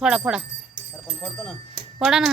फोडा फोडा. सरपण फोडतो ना. फोडा ना.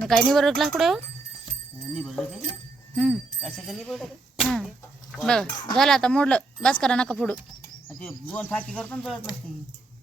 मी काय निवड लाकडं? हो. निभळ हम्म. कशाचं निभळ हं. बघा झालं आता मोडलं. बस करा नका फोडू.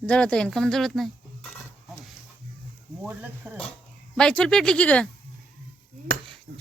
जळत येईन का मग जळत नाही? बाई चूल पेटली की ग?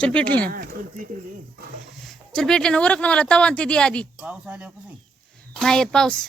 चूल पेटली ना? चूल पेटली. ना? उरक ना मला तवा आणि ते दे आधी. पाऊस आल्यावर? नाही येत पाऊस?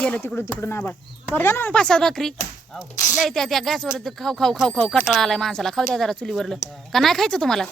गेलं तिकडून तिकडून आबाळ कर द्या ना मग पाच सात भाकरी. लय त्या त्या गॅसवर खाऊ खाऊ खाऊ खाऊ कटाळा आलाय माणसाला. खाऊ द्या जरा चुलीवरलं. का नाही खायचं तुम्हाला?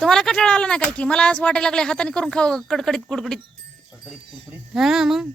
तुम्हाला कटाळा आला नाही काय की? मला असं वाटायला लागले हाताने करून खाऊ कडकडीत कुडकडीत. हा मग?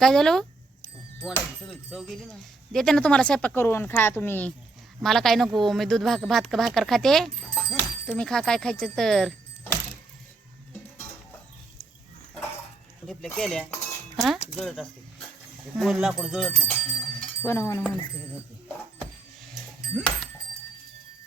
काय झालं? ना. देते ना तुम्हाला स्वयंपाक करून खा तुम्ही. मला काय नको मी दूध भाक भात भाकर खाते. तुम्ही खा काय खायचं तर. टिपल्या केल्या. हा? जळत असते लाकूड जळत नाही. हो ना हो ना हो ना.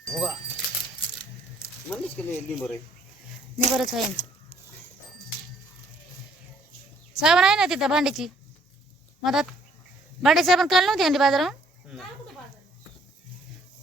हो लिंबर आहे मी बरंच आहे. साबण आहे ना तिथं भांड्याची मधात. भांडे साबण काल नव्हती आणली बाजारात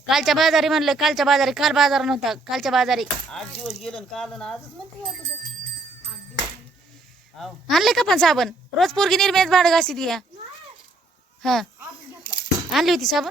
कालच्या बाजारी म्हणले कालच्या बाजारी काल बाजार नव्हता कालच्या बाजारी. आठ दिवस गेलं आणि काल आणि आजच म्हणते वाटत. आणले का पण साबण? रोज पोरगी निर्मेत भांड घासी ती हा. आणली होती साबण?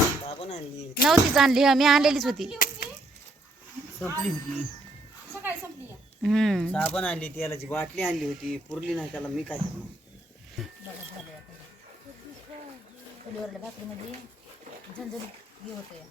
साबण आणली नव्हतीच आणली हा मी आणलेलीच होती. हम्म. साबण आणली तेलाची बाटली आणली होती पुरली नाही त्याला मी काय करणार? चुलीवरल्या भाकरीमध्ये झणझणीत हे होते.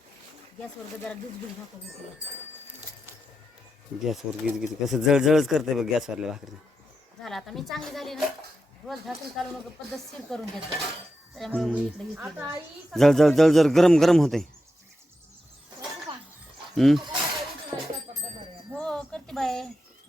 गॅसवर जरा गिजगिज भाकर होते. गॅसवर गीत गीत कसं जळजळच करते बघ गॅसवरल्या भाकरी झालं. आता मी चांगली झाली ना रोज भाकरी काढून पद्धतशीर करून घेतलं. त्याच्यामुळे घेतलं जळ जळ जळ जळ गरम गरम होते? हो करते बाय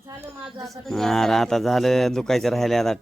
झालं आता झालं दुखायचं राहिले आता.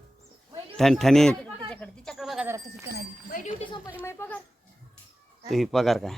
ठणठणीत. तिच्याकडे बघा जरा कशी केली तुही पगार. काय?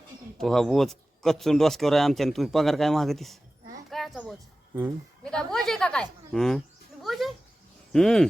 ती. तो हा बोच कच्चून डोसक्यावर आहे आमच्या तुम्ही पगार काय मागतीस? हा? कायचा बोज? हम्म? मी काय बोज आहे का काय? हम्म?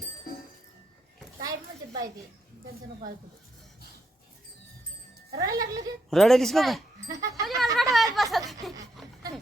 रडायलीस का काय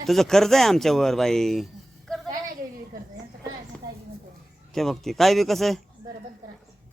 तुझं कर्ज आहे आमच्यावर बाई. ते बघते काय बी कसं आहे?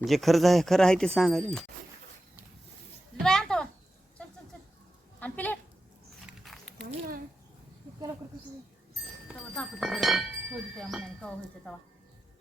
जे खर्च आहे खरं आहे ते सांगायला. ना प्लेट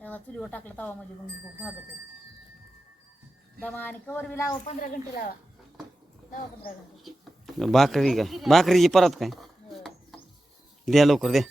तेव्हा चुलीवर टाकलं तवा मध्ये मग भागत दमा आणि कवर बी लावा पंधरा घंटे लावा. लावा पंधरा घंटे. भाकरी काय भाकरीची परत काय. द्या लवकर द्या.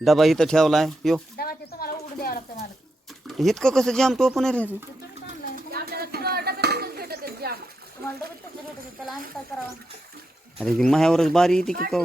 डबा इथं ठेवला आहे यो. दवा ते तुम्हाला उघडून द्यावं लागतं मला इतकं कसं जाम तो पण रे ते तुम्हीच आणलंय. आपल्याला तुला डब्यातच भेटत आहेत जाम. तुम्हाला डब्यात कसं भेटत आहेत? त्याला आम्ही काय करावं? अरे ती माह्यावरच बारी येते की का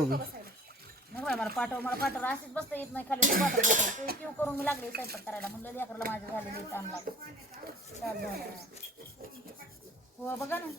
नको बाई मला पाठव मला पाठव. अशीच बसता येत नाही खाली पाठव करून मी लागले स्वयंपाक करायला. म्हणलं लेकराला माझ्या झालेली ताण लागलं. चाल झालं. हो बघा ना.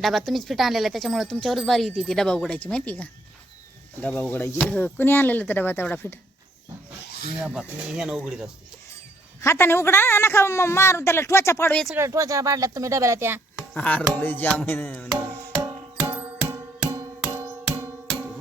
डबा तुम्हीच फिट आणलेला त्याच्यामुळे तुमच्यावरच बारी येते ती डबा उघडायची माहिती आहे डबा उघडायची? का हो, कुणी आणलेलं तर डबा तेवढा फिट? ह्यानं उघडीत असते. हाताने उघडा नका मारून त्याला ठोचा पाडू हे सगळं ठोचा पाडल्यात तुम्ही डब्याला त्या. अरे लय जाम आहे ना म्हणे.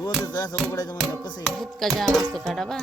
रोजच असं उघडायचं कसं आहे? इतका जाम असतो का डबा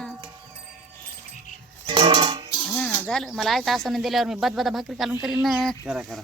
हा झालं. मला आहे असं दिल्यावर मी बदबदा भाकरी घालून करीन ना. करा करा.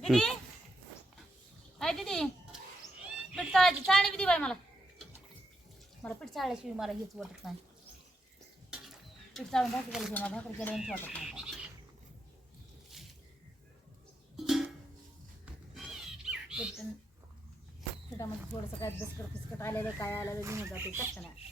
दीदी? काय दीदी? पीठ चाळायची चाळणी बाय मला. मला पीठ चाळल्याशिवाय मला हेच वाटत नाही. पीठ चाळून भाकरी केल्याशिवाय मला भाकरी केल्यानेच वाटत नाही. थोडंसं काय दसकट फिसकट आलेलं काय आलेलं घेऊन जाते कसं नाही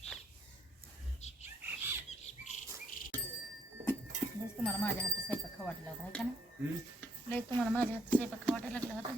बस तुम्हाला माझ्या हातात स्वयंपाक वाटला होता का नाही? लय तुम्हाला माझ्या हातात स्वयंपाक खाऊ वाटायला लागला होता.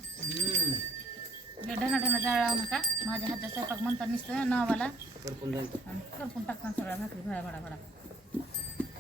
लय ढना जाळ नका. माझ्या हातात स्वयंपाक म्हणता नुसतं नावाला. करपून जाईल आणि करपून टाकता सगळ्या भाकरी भडा भडा भडा.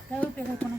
काय उपयोग आहे कोणा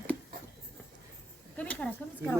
कमी करा कमीच करा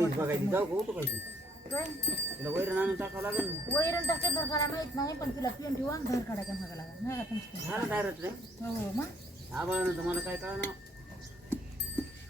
तिला वैरण आणून टाकावं लागेल ना? वैरण टाकते घर काढा माहीत नाही पण तुला ठेवा आणि घर काढायचं मागा लागला. नाही का तुमचं? झालं काय रे. हो हो मग? आबाळानं तर मला काय कळणार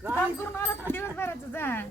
काम करून आला तर दिवसभराचं जा.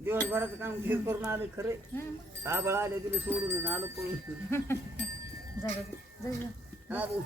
दिवसभराचं काम हे करून आलं खरे. हं. आबळ आले तिला सोडून आणि आलो पळून. जा जा जा, जा जा. आलो.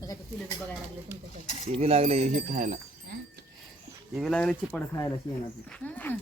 बघा ते पिलं बी बघायला लागले तुमच्याकडे हे बी लागले हे खायला. हं? हे बी लागले चिपड खायला शेणात हं.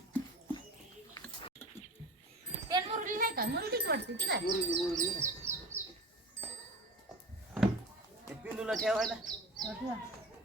मुरली नाही का मुरलीच वाटते ती काय ते पिलूला ठेवायला ठेवा.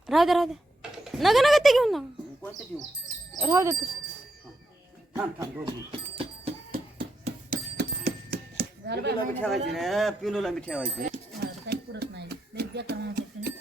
राहू दे राहू दे नका नका ते घेऊन ना कोणतं ठेवू राहू दे तसं. थांब थांब दोन मिनिट झालं बाई, पिलूला बी ठेवायची रे पिलूला बी ठेवायची मला तर काही पुरत नाही लई बेकार माणूस आहे तुम्ही.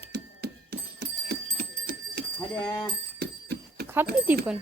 अरे खाते ती पण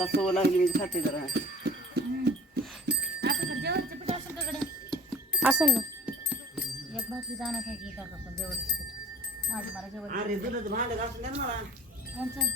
आता सवय लागली मी खाते जरा. हं. जेवणचं पीठ असेल का असं ना. एक भाकरी जाणार पाहिजे टाका पण जेवणचं पीठ. माझं मला जेवण अरे दुधाचं भांडं घासून द्या ना मला. कोणचं?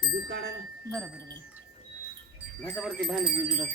ते दूध काढायला बरं बरं बरं. घासा बरं ते भांडं दूध दुधाचं.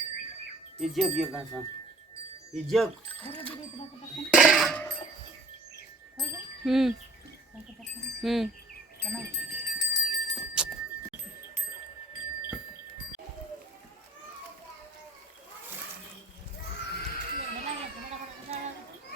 हे जग घासा. हे जग. बरं बरं इथं भाकर टाकून. होय गं? हम्म भाकर. हम्म. का नाही?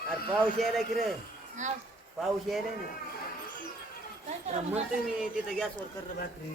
अरे पाऊस यायला की रे. पाऊस यायला ना. म्हणतोय मी तिथं गॅसवर कर भाकरी.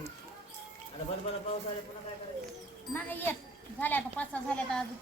आणि बरोबर पाऊस आला पुन्हा काय करायचं? नाही येत झाल्या आता पाच सहा झाल्या आता अजून.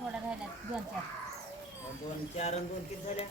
थोड्या राहिल्या दोन चार. दोन चार आणि दोन किती झाल्या.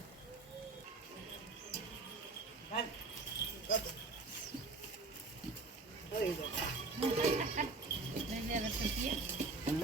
नाही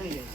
गं.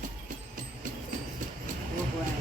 हो बाय.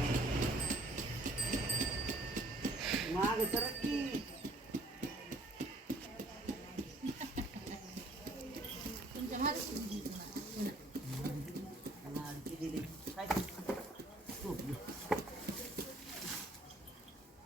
मागं सरक की. तुमच्या मागे मागं किती दिली? काय ते? झोपली.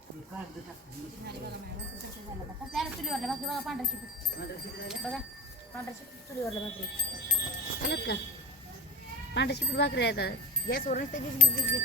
हे कागद टाक. त्याला चुलीवरला भाकरी बघा पांढरा शिपीट. बघा पांढरा शिपीट चुलीवरला भाकरी. आलं का? पांढरा शिपीट भाकरी आहे आता गॅसवर नुसतं गिज गिज गिज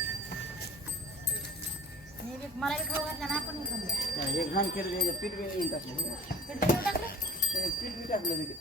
मला बी खाऊ घातल्या ना आपण खाल्ल्या घाण केलं त्याच्यात पीठ बी नाही टाकलं. पीठ बी टाकलं? ते पीठ बी टाकलं तिथे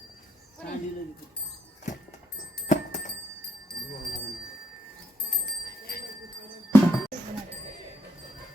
सांडलेलं तिथे.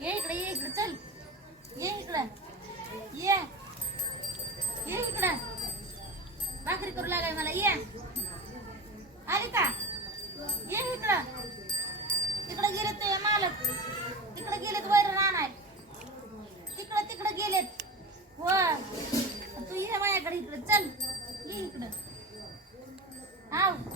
ये इकडे ये इकडे चल. ये इकडे. ये इकडं. भाकरी करू लागाय मला. ये. आली का? ये इकडं. तिकडं गेलेत ते मालक. तिकडे गेलेत वैर राहणार तिकडं तिकडे गेलेत. हो तू ये माझ्याकडे इकडं. चल. ये इकडं. आव.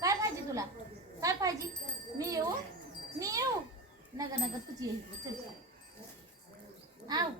काय पाहिजे तुला? काय पाहिजे? मी येऊ? मी येऊ? नग नग तुझी ये इकडे. चल. आव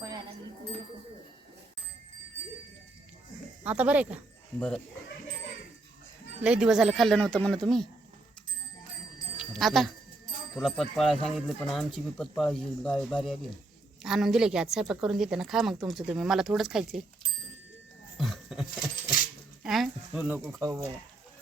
बळायला लागली तू लोकं. आता बरं आहे का? बरं. लई दिवस झालं खाल्लं नव्हतं म्हणा तुम्ही. आता? तुला पतपाळा सांगितलं पण आमची बी पतपाळाची गाय बारी आली. आणून दिले की आज स्वयंपाक करून देते ना खा मग तुमचं तुम्ही. मला थोडंच खायचे हां तू नको खाऊ बाबा.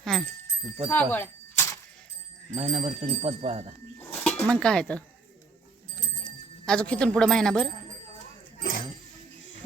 हां. तू पतपाळ. महिनाभर तरी पतपाळ आता. मग काय तर? अजून किथून पुढं महिनाभर?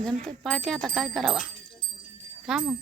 जमते पाळते आता काय करावा. का मग.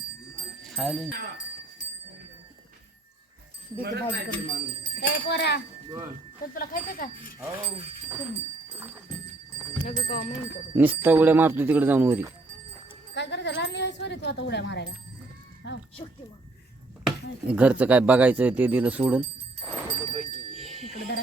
खायला देते भाजी करून ए पोरा. तर तुला खायचं का? नका का म्हणतो नुसतं उड्या मारतो तिकडे जाऊन वरी. काय करायचं लहान बरे तू आता उड्या मारायला. हो शक्ती मग घरचं काय बघायचं ते दिलं सोडून? इकडे जरा.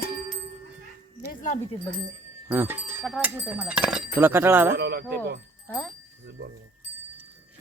लईच लांब येते बघ. हां. कटाळाच होतोय मला. तुला कटाळा आला? हो. हा?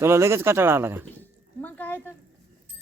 तुला लगेच कटाळा आला का? मग काय तर.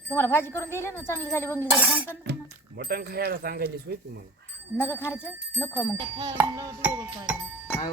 तुम्हाला भाजी करून दिली ना चांगली झाली बंगली झाली सांगता ना तुम्हाला. मटण खायला सांगायची सोय तुम्हाला. नका खायचं नको मग. काय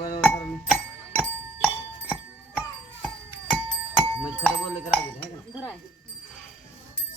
म्हणजे खरं बोललं की राग येतो, है का?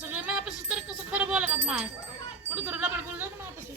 सगळे माझ्यापाशी तर कसं खरं बोलतात माय. कुठं तर लबाड बोलत माझ्यापाशी.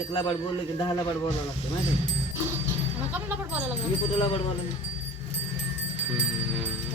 एक लाबाड बोललं की दहा लाबाड बोलावं लागतं माहिती आहे? मग कमी लपट बोलायला लागला. मी कुठं लाबड मला मी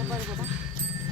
बरं बाबा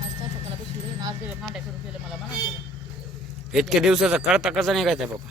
आज दिले करून दिले मला म्हणा इतक्या दिवसाचा कळता कसा निघायचा बाबा?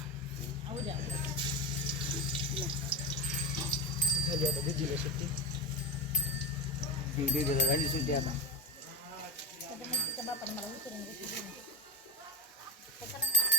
उद्या ती बेबीला झाली सुट्टी आता.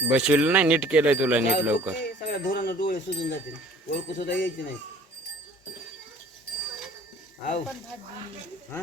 बसविलं नाही नीट केलंय तुला नीट लवकर. ते सगळ्या ढोरांना डोळे सुजून जातील. ओळखू सुद्धा यायची नाही. आव पण भाजी. हा?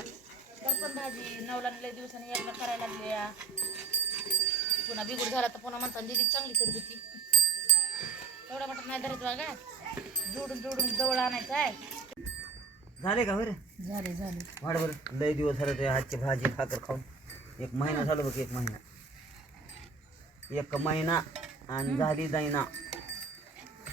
भाजी नवला लय दिवसांनी एकदा करायला लागल्या. पुन्हा बिघड झाला तर पुन्हा दिदी चांगली करत होती. नाही धरत बघा जोडून जोडून जवळ आणायचं आहे. झाले का बरं? झाले झाले. वाढ बरं. लय दिवस झालं ते हातची भाजी भाकर खाऊन. एक महिना झालं बघ एक महिना. एक महिना आणि झाली जाईना.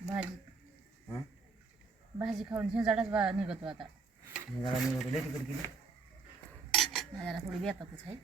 भाजी? भाजी खाऊन झिंजाडाच बा निघतो आता. मी जरा मी होतो लय नाही जरा थोडी बेतातच आहे.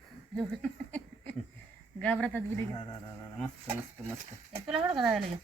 घाबरतात बी लगेच. रा, रा, रा, रा, मस्त मस्त मस्त. ए, तुला थोडं का जायला लगेच.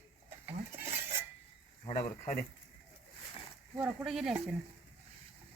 झाडा बरं खा दे. पोरं कुठे गेले असते ना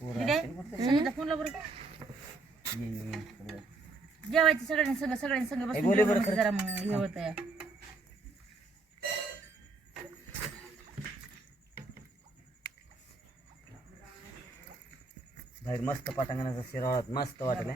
पोरं असतील बरं. संगीता फोनला बरं. ये, ये, ये, सगळं. जेवायची सगळ्यांनी संग सगळ्यांनी संग ए, बसून बोले जेवलं बरं म्हणजे खरं. जरा मग हे होतं बाहेर मस्त पटांगणाचा शिरावळात मस्त वाटलं.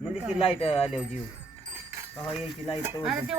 म्हणजे की लाइट आल्यावर जीव कवा यायची लाइट तर ते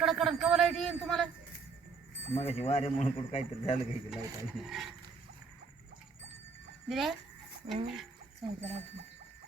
कडक कडक येईन तुम्हाला. मगाशी वारे म्हणून कुठं काहीतरी झालं घ्यायची लाइट आली दिले? सांगितलं राहू.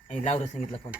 आई लावलं सांगितलं फोन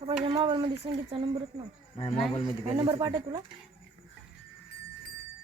पप्पाच्या मोबाईल मध्ये संगीतचा नंबरच नाही. माझ्या मोबाईल मध्ये नंबर पाठव तुला.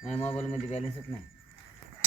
माझ्या मोबाईल मध्ये बॅलन्सच नाही.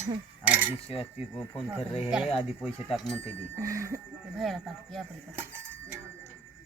आज दिवशी ती फोन कर रही है आधी पैसे टाक म्हणते ती. ते बाहेर टाक या पलीकडे.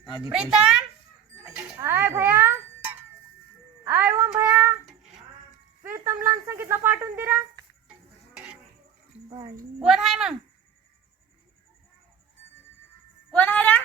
आधी पैसे प्रीतम! आय भया! आय ओम भया! प्रीतम लहान संगीतला पाठवून दिरा कोण आहे मग? कोण आहे रा?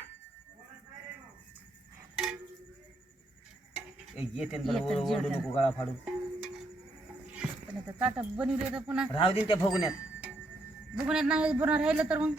ए, येते ना ओरडू जेवतं. नको गळा फाडू पण आता ताटा बनवले तर पुन्हा. राहू दे त्या फगुण्यात. बघून येत नाही बनवून राहिलं तर मग?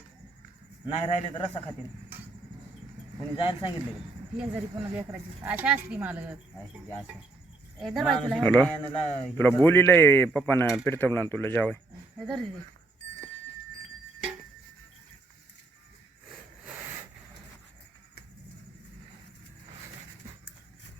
नाही राहिले तर रसा खातील. कोणी जायला सांगितलं का? हे जरी पुन्हा लेकराची आशा असती मला अशी जी आशा. ए दरवाजा तुला हॅलो? मायानं ला- हे तुला बोलिलंय पप्पानं प्रीतमला आणि तुला जावय. हे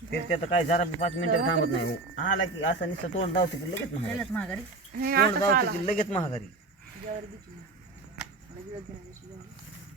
फिरते तर काय जरा पाच मिनिटं थांबत नाही हो. आला की असं नुसतं तोंड धावते की लगेच महागारी. तोंड धावते की लगेच महागारी.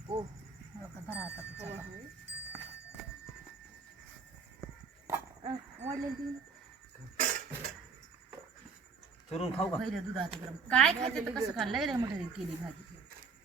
तो चला. चुरून खाऊ का? पहिलं दुधात गरम. काय खायचं तर कसं खा? लय लय मोठे केली भाजी.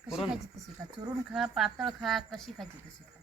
कशी खायची तशी खा? चुरून खा पातळ खा कशी खायची तशी खा?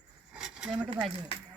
लय मोठी भाजी आहे.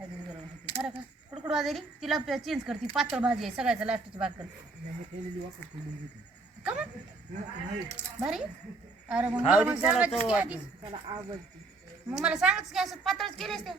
भाजी गरम होती खरं का? कुडकुड वाजायली. तिला चेंज करते पातळ भाजी आहे. सगळ्याच्या लास्टची भाकर. का मग? भारी? अरे मग मला मग सांगायचंच की आधी. मग मला सांगायचं की असं पातळच केले असते.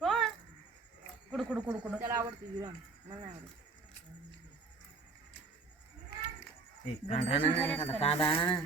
हो. कुड कुड कुड कुड त्याला आवडते. ए, कांदा आणा ना, कांदा कांदा आणा ना.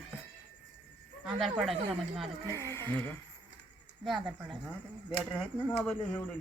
अंधार पडा घरामध्ये माझं पडा हा, बॅटरी आहेत ना मोबाईल एवढे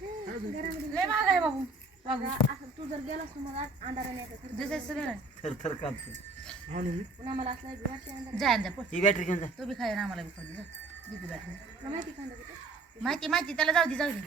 लय महाग आहे बाबू. बाबू तू जर गेलास तर मला अंधाराने येतात जसं सगळं. थर थर कापते पुन्हा मला असं एक वाटते अंधार जा जा पण ही बॅटरी घेऊन जा. तो बी खाय ना आम्हाला बी पडली जा. दे ती बॅटरी. तुला माहिती का अंधार कुठे माहिती माहिती. त्याला जाऊ दे जाऊ दे.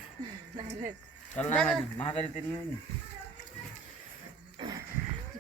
नाही रे. चल ना माझी महागारी तरी येऊन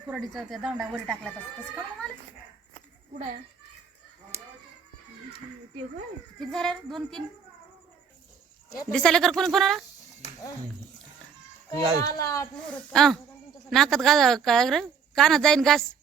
कुरडीचं त्या दांडा वर टाकला तसं तसं का मला कुठं ते होय. किती झाले? दोन तीन? दिसायला कर कोणी कोणाला? ही. अं, नाकात गा काय रे? कानात जाईन घास.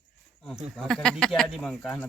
आधी मग कानात